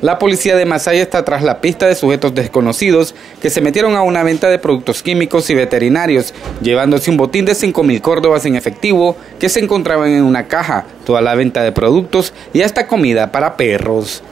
La policía de Masaya está tras la pista de sujetos desconocidos que se metieron a una venta de productos químicos y veterinarios, llevándose un botín de 5 mil córdobas en efectivo que se encontraban en una caja, toda la venta de productos y hasta comida para perros.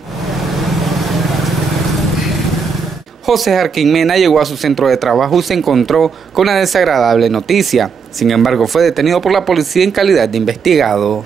José Jarquín Mena llegó a su centro de trabajo y se encontró con una desagradable noticia. Sin embargo, fue detenido por la policía en calidad de investigado.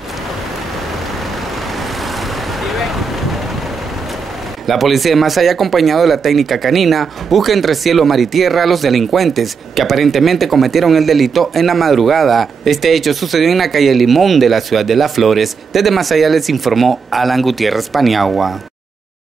La policía de Masaya, acompañado de la técnica canina, busca entre cielo, mar y tierra a los delincuentes que aparentemente cometieron el delito en la madrugada. Este hecho sucedió en la calle Limón de la ciudad de Las Flores. Desde Masaya les informó Alan Gutiérrez Paniagua.